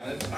There we go.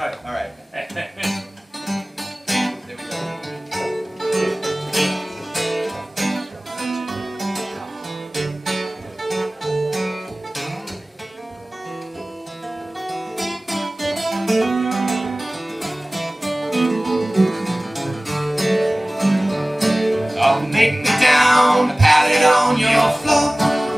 Oh, make me down, pat it on your floor.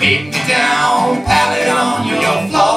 Make me down, pat it on your floor.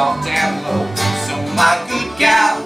Soft and low. So my good gal,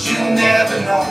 she'll never know.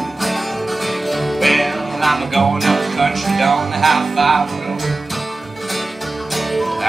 Well, I'm going up country, don't know how far we'll go.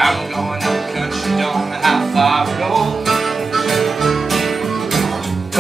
I'm going up country, don't know how far we'll go.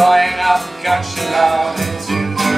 Going up country, love into the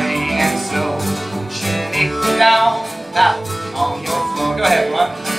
and make me down, out on your floor. Go ahead, one.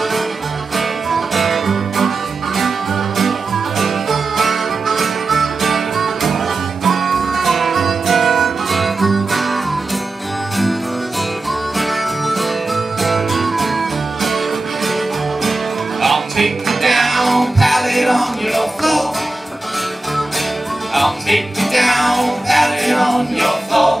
Take you down, pat it on your floor.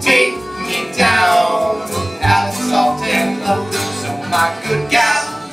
Take me down, out soft and low. So my good gal,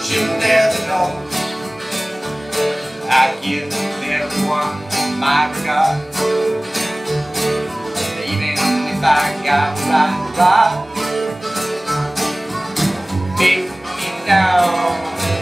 she'll never know. I give everyone my regard. Even if I got right, right. Take me down,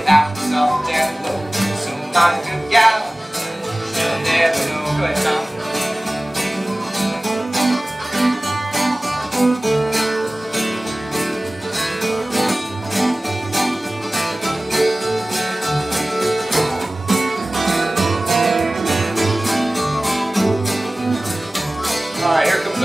out soft and low. So my good gal,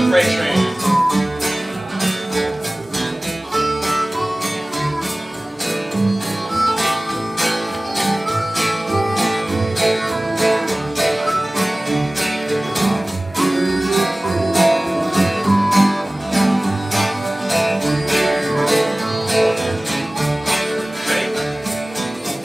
the freight train.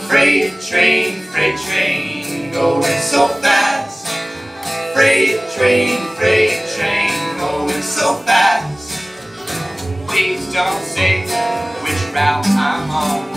Freight train, freight train, going so fast. Freight train, freight fast. Please don't say which route I'm on.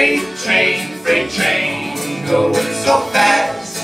Freight train, freight train, going so fast.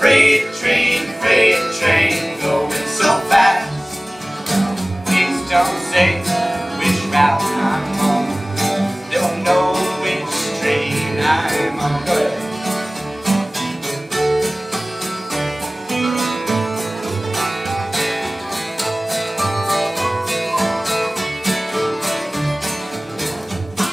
Freight train, freight train, going so fast. Please don't say which route I'm on. Don't know which train I'm on.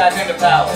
Back into power.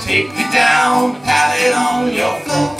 Take me down, pat it on your floor.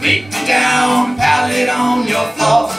Make me down, pat it on your floor.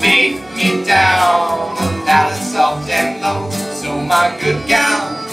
Make me down, pat it soft and low. So my good gal,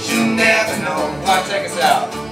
she'll never know. Come on, take us out.